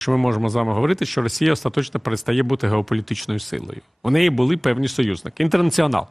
що ми можемо з вами говорити, що Росія остаточно перестає бути геополітичною силою. У неї були певні союзники. Інтернаціонал.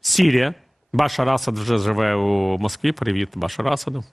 Сірія. Башар Асад вже живе у Москві. Привіт, Башар Асаду.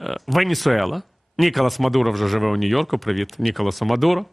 Е, Венесуела. Ніколас Мадуро вже живе у Нью-Йорку. Привіт, Ніколасу Мадуро.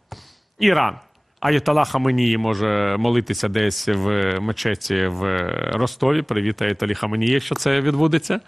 Іран. Аятолла Хаменії може молитися десь в мечеті в Ростові. Привіт, Аятолі Хаменії, якщо це відбудеться.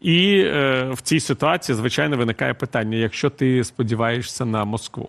І е, в цій ситуації, звичайно, виникає питання: якщо ти сподіваєшся на Москву,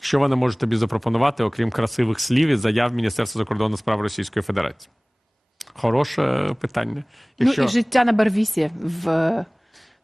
що вона може тобі запропонувати, окрім красивих слів і заяв Міністерства закордонних справ Російської Федерації? Хороше питання. Ну і життя на Барвісі в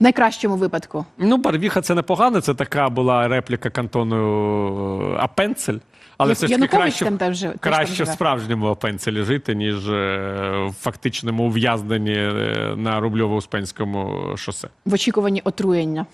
найкращому випадку. Ну, Барвіха це непогано, це така була репліка кантону е, Апенцель. Але все ж таки Янукович краще, там теж- теж там краще в живе. справжньому Апенцелі жити, ніж е, в фактичному ув'язненні е, на Рубльово-Успенському шосе. В очікуванні отруєння.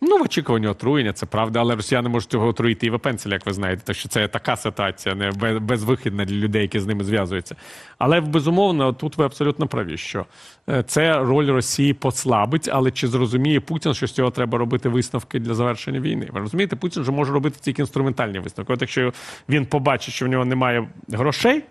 Ну, в очікуванні отруєння, це правда, але росіяни можуть його отруїти і в Апенцелі, як ви знаєте. Так що це така ситуація, не безвихідна для людей, які з ними зв'язуються. Але безумовно, тут ви абсолютно праві, що е, це роль Росії послабить, але чи зрозуміє Путін, що з цього треба робити висновки для завершення війни? Ви розумієте, Путін же може робити тільки інструментальні висновки. От якщо він побачить, що в нього немає грошей.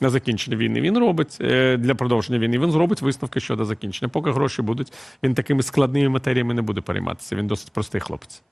На закінчення війни він робить е, для продовження війни. Він зробить висновки щодо закінчення. Поки гроші будуть, він такими складними матеріями не буде перейматися. Він досить простий хлопець.